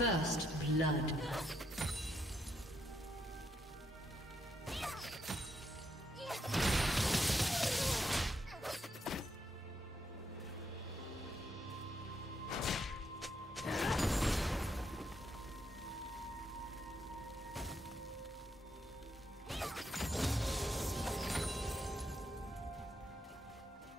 First blood.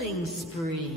Killing spree.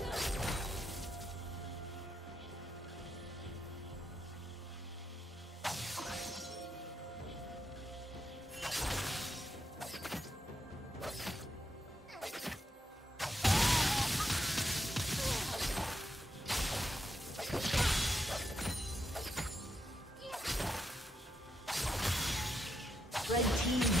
Team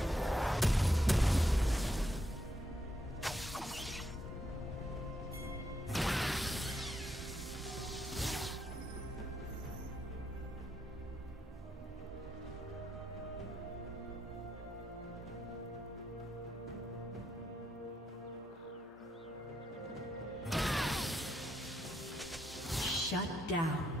down.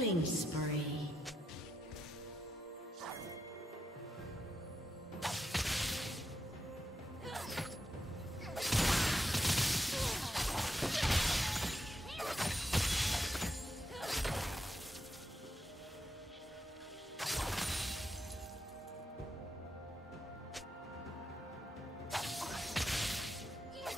Killing spree.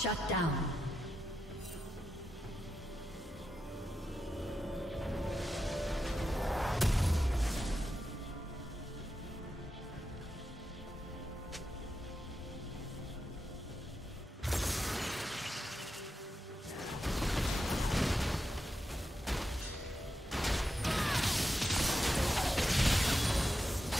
Shut down.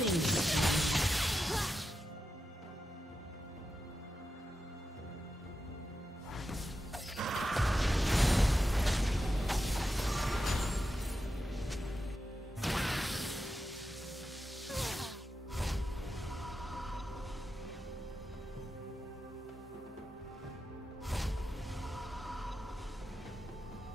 Killing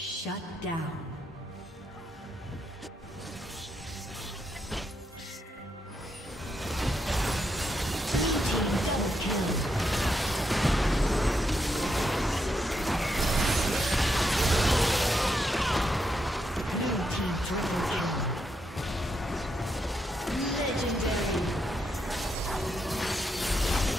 Shut down.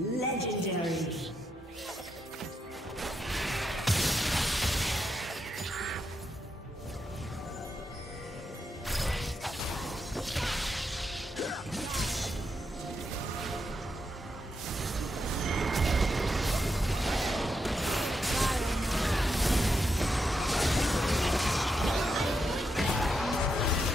Legendary.